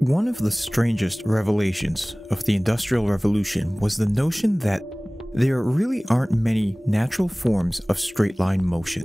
One of the strangest revelations of the Industrial Revolution was the notion that there really aren't many natural forms of straight line motion.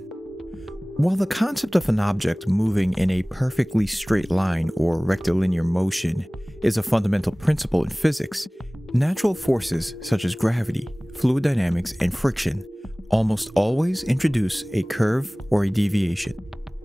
While the concept of an object moving in a perfectly straight line or rectilinear motion is a fundamental principle in physics, natural forces such as gravity, fluid dynamics, and friction almost always introduce a curve or a deviation.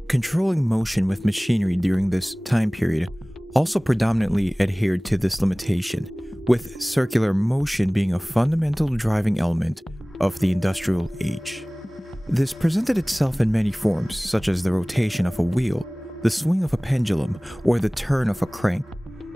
Controlling motion with machinery during this time period also predominantly adhered to this limitation, with circular motion being a fundamental driving element of the industrial age. This presented itself in many forms, such as the rotation of a wheel, the swing of a pendulum, or the turn of a crank.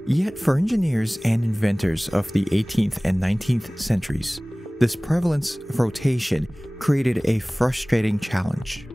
Yet, for engineers and inventors of the 18th and 19th centuries, this prevalence of rotation created a frustrating challenge.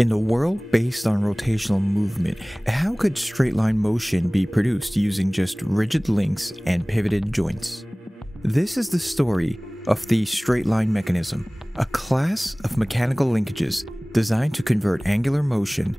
In a world based on rotational movement, how could straight line motion be produced using just rigid links and pivoted joints? This is the story of the straight line mechanism, a class of mechanical linkages designed to convert angular motion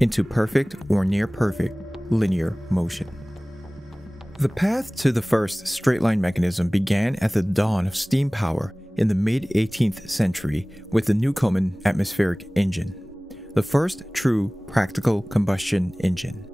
into perfect or near perfect linear motion. The path to the first straight line mechanism began at the dawn of steam power in the mid 18th century with the Newcomen atmospheric engine the first true practical combustion engine.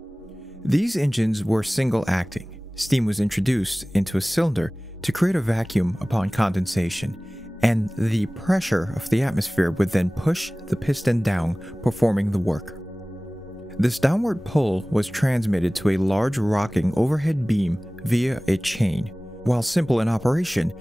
These engines were single acting. Steam was introduced into a cylinder to create a vacuum upon condensation, and the pressure of the atmosphere would then push the piston down, performing the work. This downward pull was transmitted to a large rocking overhead beam via a chain. While simple in operation,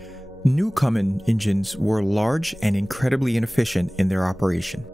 Newcomen engines were large and incredibly inefficient in their operation.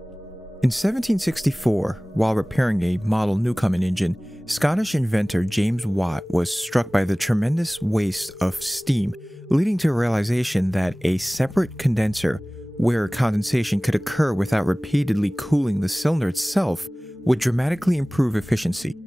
In 1764, while repairing a model Newcomen engine, Scottish inventor James Watt was struck by the tremendous waste of steam, leading to a realization that a separate condenser, where condensation could occur without repeatedly cooling the cylinder itself, would dramatically improve efficiency.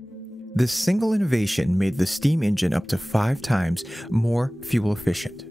This single innovation made the steam engine up to five times more fuel efficient.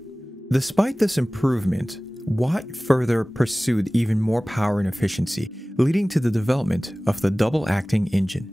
Despite this improvement, Watt further pursued even more power and efficiency, leading to the development of the double acting engine.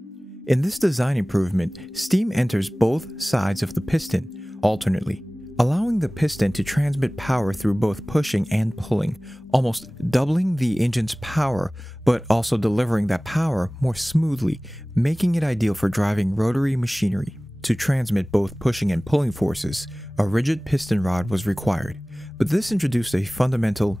In this design improvement, steam enters both sides of the piston alternately, allowing the piston to transmit power through both pushing and pulling, almost doubling the engine's power, but also delivering that power more smoothly, making it ideal for driving rotary machinery. To transmit both pushing and pulling forces, a rigid piston rod was required. But this introduced a fundamental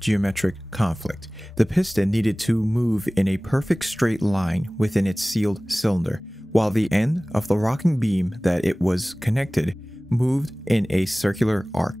geometric conflict. The piston needed to move in a perfect straight line within its sealed cylinder, while the end of the rocking beam that it was connected moved in a circular arc.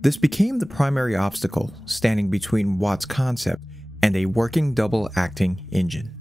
This became the primary obstacle standing between Watt's concept and a working double acting engine.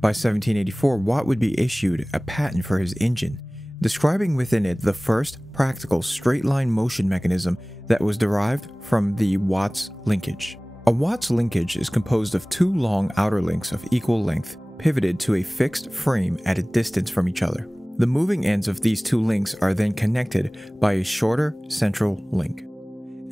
By 1784, Watt would be issued a patent for his engine, describing within it the first practical straight line motion mechanism that was derived from the Watts linkage. A Watts linkage is composed of two long outer links of equal length, pivoted to a fixed frame at a distance from each other. The moving ends of these two links are then connected by a shorter central link.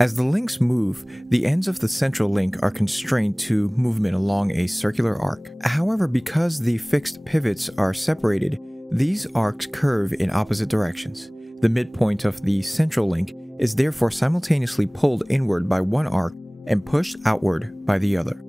As the links move, the ends of the central link are constrained to movement along a circular arc. However, because the fixed pivots are separated, these arcs curve in opposite directions. The midpoint of the central link is therefore simultaneously pulled inward by one arc and pushed outward by the other.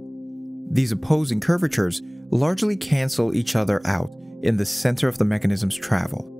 These opposing curvatures largely cancel each other out in the center of the mechanism's travel.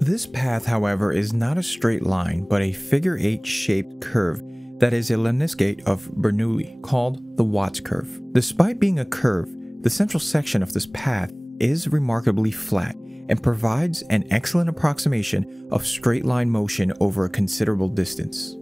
This path, however, is not a straight line but a figure eight shaped curve that is a lemniscate of Bernoulli, called the Watts curve. Despite being a curve, the central section of this path is remarkably flat and provides an excellent approximation of straight line motion over a considerable distance.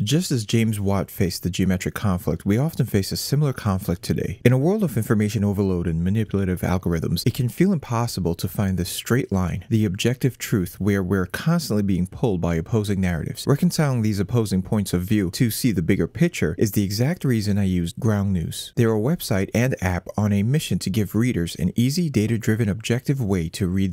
Just as James Watt faced the geometric conflict, we often face a similar conflict today. In a world of information overload and manipulative algorithms, it can feel impossible to find the straight line, the objective truth where we're constantly being pulled by opposing narratives. Reconciling these opposing points of view to see the bigger picture is the exact reason I used Ground News. They're a website and app on a mission to give readers an easy, data-driven, objective way to read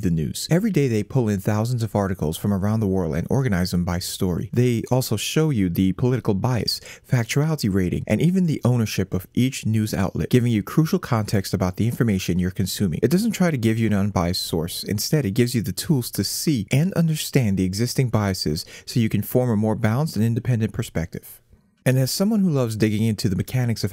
the news. Every day they pull in thousands of articles from around the world and organize them by story. They also show you the political bias, factuality rating, and even the ownership of each news outlet, giving you crucial context about the information you're consuming. It doesn't try to give you an unbiased source. Instead, it gives you the tools to see and understand the existing biases so you can form a more balanced and independent perspective. And as someone who loves digging into the mechanics of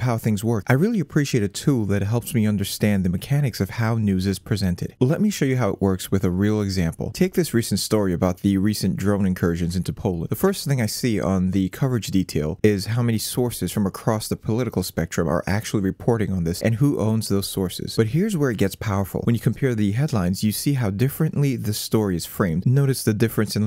how things work, I really appreciate a tool that helps me understand the mechanics of how news is presented. Let me show you how it works with a real example. Take this recent story about the recent drone incursions into Poland. The first thing I see on the coverage detail is how many sources from across the political spectrum are actually reporting on this and who owns those sources. But here's where it gets powerful. When you compare the headlines, you see how differently the story is framed. Notice the difference in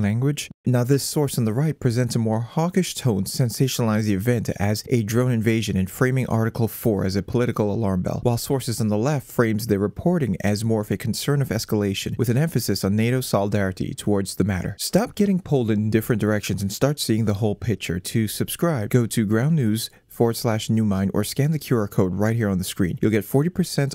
language? Now this source on the right presents a more hawkish tone, sensationalizing the event as a drone invasion and framing Article 4 as a political alarm bell, while sources on the left frames the reporting as more of a concern of escalation, with an emphasis on NATO solidarity towards the matter. Stop getting pulled in different directions and start seeing the whole picture. To subscribe, go to Ground News forward slash Newmind or scan the QR code right here on the screen. You'll get 40%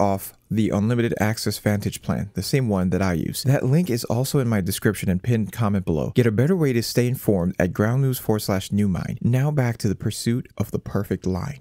off the unlimited access Vantage plan, the same one that I use. That link is also in my description and pinned comment below. Get a better way to stay informed at ground news forward slash Newmind. Now back to the pursuit of the perfect line.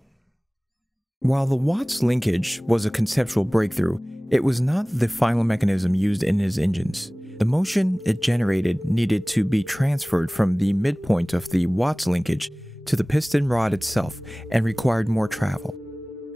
While the Watts linkage was a conceptual breakthrough, it was not the final mechanism used in his engines. The motion it generated needed to be transferred from the midpoint of the Watts linkage to the piston rod itself and required more travel.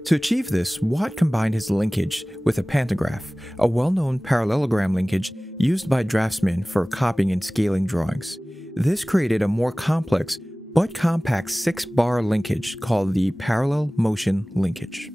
To achieve this, Watt combined his linkage with a pantograph, a well-known parallelogram linkage used by draftsmen for copying and scaling drawings. This created a more complex but compact 6-bar linkage called the parallel motion linkage.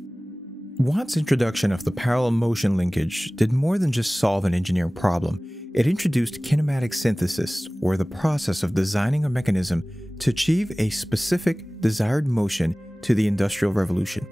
Watt's introduction of the parallel motion linkage did more than just solve an engineering problem. It introduced kinematic synthesis, or the process of designing a mechanism to achieve a specific desired motion to the Industrial Revolution.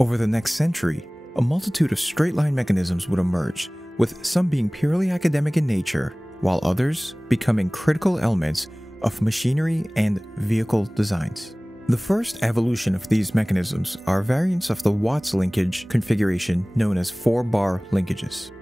Over the next century, a multitude of straight line mechanisms would emerge, with some being purely academic in nature, while others becoming critical elements of machinery and vehicle designs. The first evolution of these mechanisms are variants of the Watts linkage configuration known as 4-bar linkages.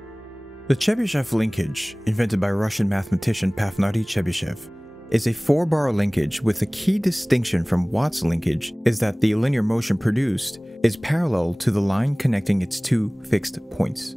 The Chebyshev linkage, invented by Russian mathematician Pafnutiy Chebyshev, is a 4-bar linkage with a key distinction from Watt's linkage is that the linear motion produced is parallel to the line connecting its two fixed points.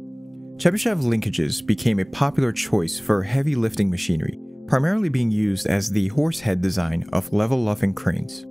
Chebyshev linkages became a popular choice for heavy lifting machinery, primarily being used as the horsehead design of level luffing cranes.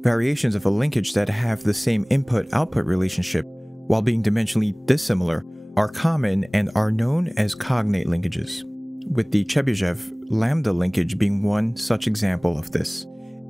Variations of a linkage that have the same input-output relationship while being dimensionally dissimilar are common and are known as cognate linkages with the Chebyshev lambda linkage being one such example of this.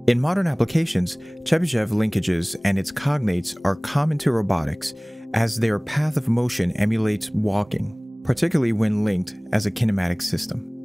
In modern applications, Chebyshev linkages and its cognates are common to robotics as their path of motion emulates walking, particularly when linked as a kinematic system.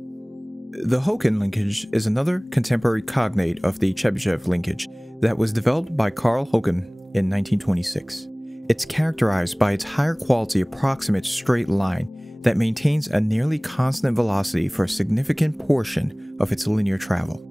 The Hoecken linkage is another contemporary cognate of the Chebyshev linkage that was developed by Carl Hoecken in 1926. It's characterized by its higher quality approximate straight line that maintains a nearly constant velocity for a significant portion of its linear travel.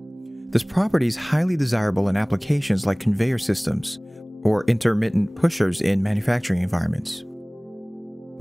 This property is highly desirable in applications like conveyor systems or intermittent pushers in manufacturing environments.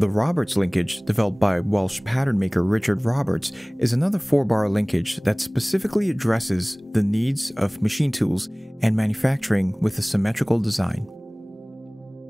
The Roberts linkage, developed by Welsh pattern maker Richard Roberts, is another 4-bar linkage that specifically addresses the needs of machine tools and manufacturing with a symmetrical design.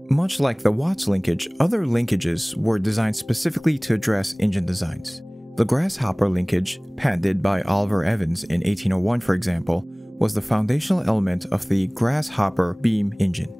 Much like the Watts linkage, other linkages were designed specifically to address engine designs. The grasshopper linkage, patented by Oliver Evans in 1801 for example, was the foundational element of the grasshopper beam engine.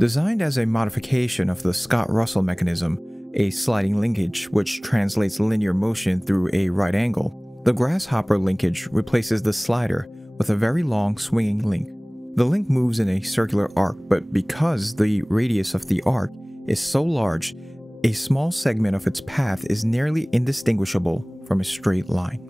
Designed as a modification of the Scott-Russell mechanism, a sliding linkage which translates linear motion through a right angle, the grasshopper linkage replaces the slider with a very long swinging link. The link moves in a circular arc, but because the radius of the arc is so large, a small segment of its path is nearly indistinguishable from a straight line.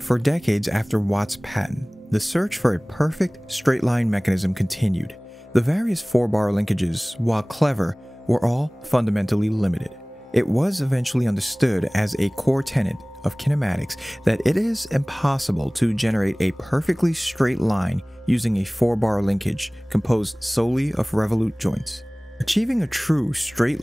For decades after Watt's patent, the search for a perfect straight line mechanism continued. The various 4-bar linkages, while clever, were all fundamentally limited. It was eventually understood as a core tenet of kinematics that it is impossible to generate a perfectly straight line using a 4-bar linkage composed solely of revolute joints. Achieving a true straight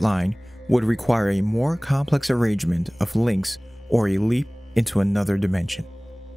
line would require a more complex arrangement of links or a leap into another dimension.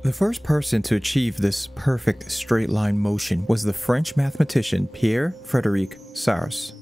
The first person to achieve this perfect straight line motion was the French mathematician Pierre Frédéric Sarrus.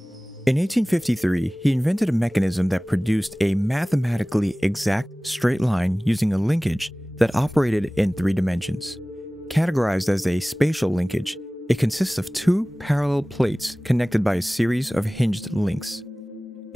In 1853, he invented a mechanism that produced a mathematically exact straight line using a linkage that operated in three dimensions. Categorized as a spatial linkage, it consists of two parallel plates connected by a series of hinged links.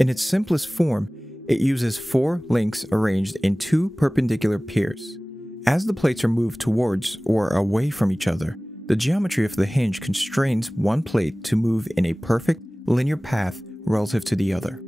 In its simplest form, it uses four links arranged in two perpendicular pairs. As the plates are moved towards or away from each other, the geometry of the hinge constrains one plate to move in a perfect linear path relative to the other.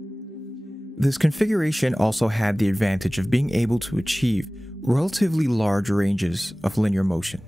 This configuration also had the advantage of being able to achieve relatively large ranges of linear motion.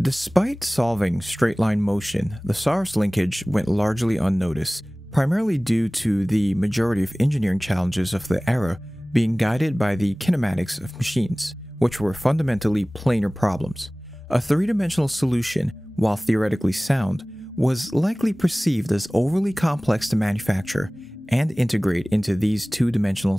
Despite solving straight line motion, the Sarrus linkage went largely unnoticed, primarily due to the majority of engineering challenges of the era being guided by the kinematics of machines, which were fundamentally planar problems. A three dimensional solution, while theoretically sound, was likely perceived as overly complex to manufacture and integrate into these two dimensional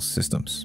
systems.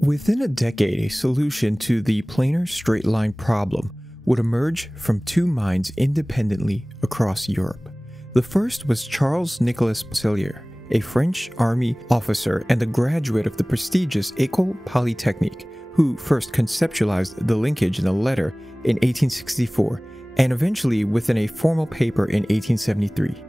Within a decade, a solution to the planar straight line problem would emerge from two minds independently across Europe. The first was Charles Nicolas Peaucellier, a French army officer and a graduate of the prestigious École Polytechnique, who first conceptualized the linkage in a letter in 1864 and eventually within a formal paper in 1873.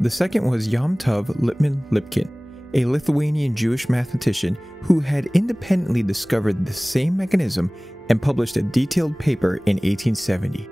The second was Yom Tov Lipman Lipkin, a Lithuanian Jewish mathematician who had independently discovered the same mechanism and published a detailed paper in 1870.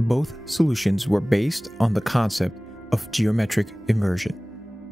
Both solutions were based on the concept of geometric inversion.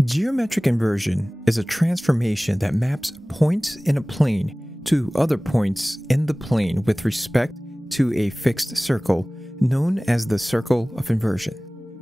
Geometric inversion is a transformation that maps points in a plane to other points in the plane with respect to a fixed circle known as the circle of inversion.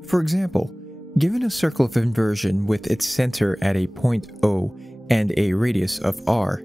For example, given a circle of inversion with its center at a point O and a radius of r,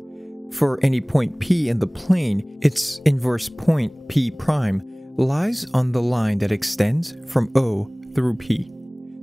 for any point P in the plane, its inverse point P prime lies on the line that extends from O through P.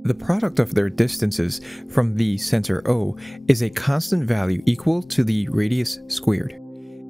The product of their distances from the center O is a constant value equal to the radius squared.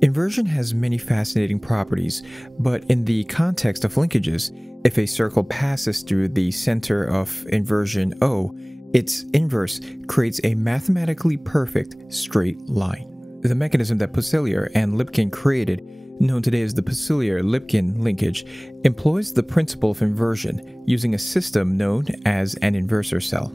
Inversion has many fascinating properties, but in the context of linkages, if a circle passes through the center of inversion O, its inverse creates a mathematically perfect straight line. The mechanism that Peaucellier and Lipkin created, known today as the Peaucellier-Lipkin linkage, employs the principle of inversion using a system known as an inversor cell.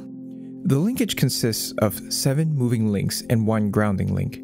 The linkage consists of seven moving links and one grounding link.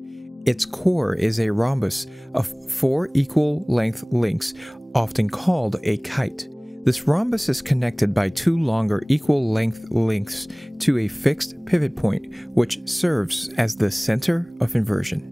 Its core is a rhombus of four equal length links, often called a kite. This rhombus is connected by two longer equal length links to a fixed pivot point, which serves as the center of inversion.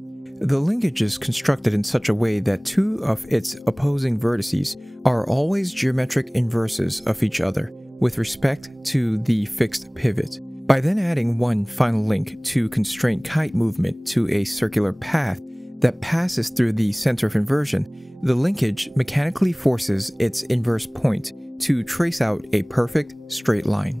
The linkage is constructed in such a way that two of its opposing vertices are always geometric inverses of each other with respect to the fixed pivot. By then adding one final link to constrain kite movement to a circular path that passes through the center of inversion, the linkage mechanically forces its inverse point to trace out a perfect straight line.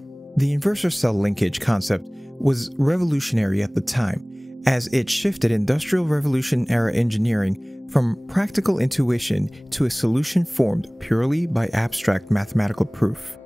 The inversor cell linkage concept was revolutionary at the time as it shifted Industrial Revolution era engineering from practical intuition to a solution formed purely by abstract mathematical proof.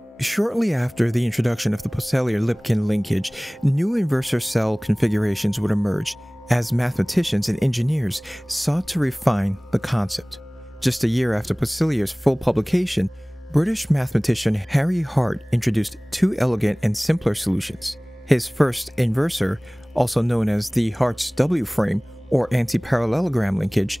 Shortly after the introduction of the Peaucellier-Lipkin linkage, new inversor cell configurations would emerge as mathematicians and engineers sought to refine the concept. Just a year after Peaucellier's full publication, British mathematician Harry Hart introduced two elegant and simpler solutions. His first inversor also known as the Hart's W frame or anti-parallelogram linkage,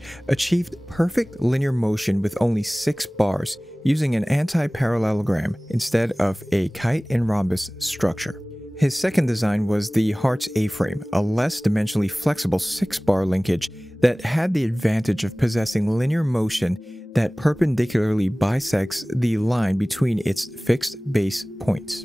achieved perfect linear motion with only six bars using an anti-parallelogram instead of a kite and rhombus structure. His second design was the Hart's A-frame, a less dimensionally flexible six-bar linkage that had the advantage of possessing linear motion that perpendicularly bisects the line between its fixed base points.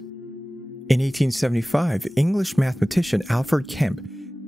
In 1875, English mathematician Alfred Kempe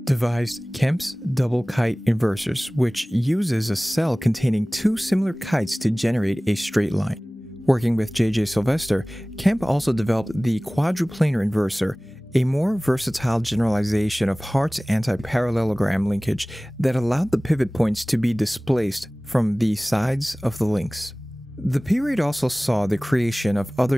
devised Kempe's double kite inversors, which uses a cell containing two similar kites to generate a straight line. Working with J.J. Sylvester, Kempe also developed the quadruplanar inversor, a more versatile generalization of Hart's anti-parallelogram linkage that allowed the pivot points to be displaced from the sides of the links. The period also saw the creation of other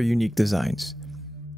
unique designs.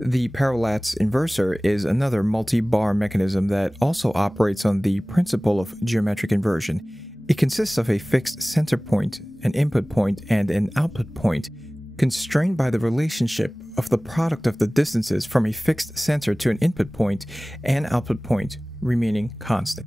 The parallax inversor is another multi-bar mechanism that also operates on the principle of geometric inversion. It consists of a fixed center point, an input point, and an output point, constrained by the relationship of the product of the distances from a fixed center to an input point and output point remaining constant.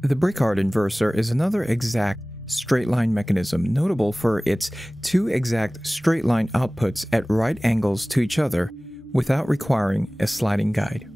The Bricard inversor is another exact straight line mechanism notable for its two exact straight line outputs at right angles to each other without requiring a sliding guide.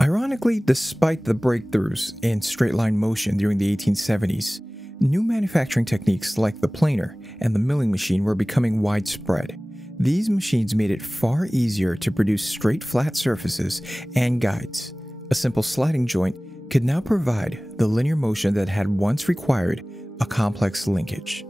Ironically, despite the breakthroughs in straight line motion during the 1870s, new manufacturing techniques like the planer and the milling machine were becoming widespread. These machines made it far easier to produce straight flat surfaces and guides. A simple sliding joint could now provide the linear motion that had once required a complex linkage.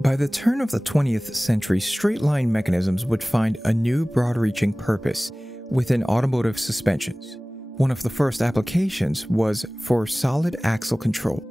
By the turn of the 20th century, straight line mechanisms would find a new broad reaching purpose within automotive suspensions. One of the first applications was for solid axle control.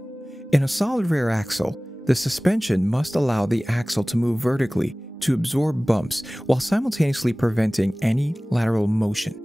In a solid rear axle, the suspension must allow the axle to move vertically to absorb bumps while simultaneously preventing any lateral motion.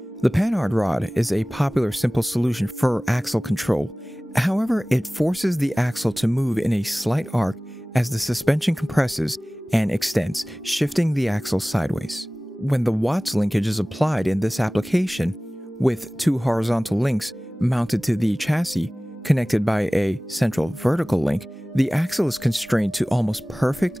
The Panhard rod is a popular simple solution for axle control. However, it forces the axle to move in a slight arc as the suspension compresses and extends, shifting the axle sideways. When the Watts linkage is applied in this application, with two horizontal links mounted to the chassis, connected by a central vertical link, the axle is constrained to almost perfect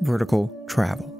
vertical travel.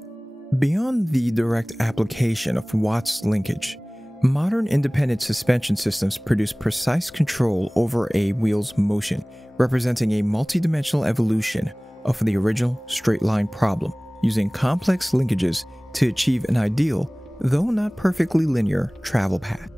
Beyond the direct application of Watts linkage, modern independent suspension systems produce precise control over a wheel's motion, representing a multidimensional evolution of the original straight line problem, using complex linkages to achieve an ideal, though not perfectly linear, travel path.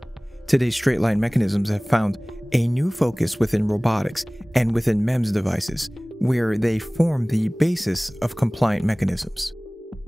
Today's straight line mechanisms have found a new focus within robotics and within MEMS devices, where they form the basis of compliant mechanisms.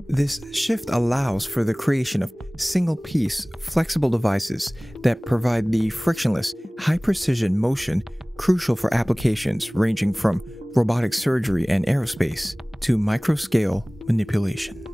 This shift allows for the creation of single piece, flexible devices that provide the frictionless, high precision motion crucial for applications ranging from robotic surgery and aerospace to microscale manipulation.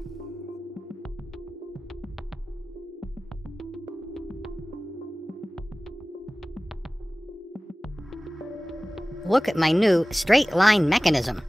Look at my new straight line mechanism.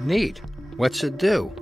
Neat. What's it do?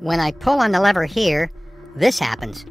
When I pull on the lever here, this happens.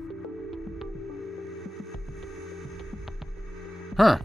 Huh.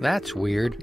That's weird.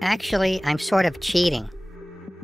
Actually, I'm sort of cheating.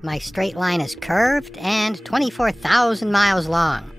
My straight line is curved and 24,000 miles long.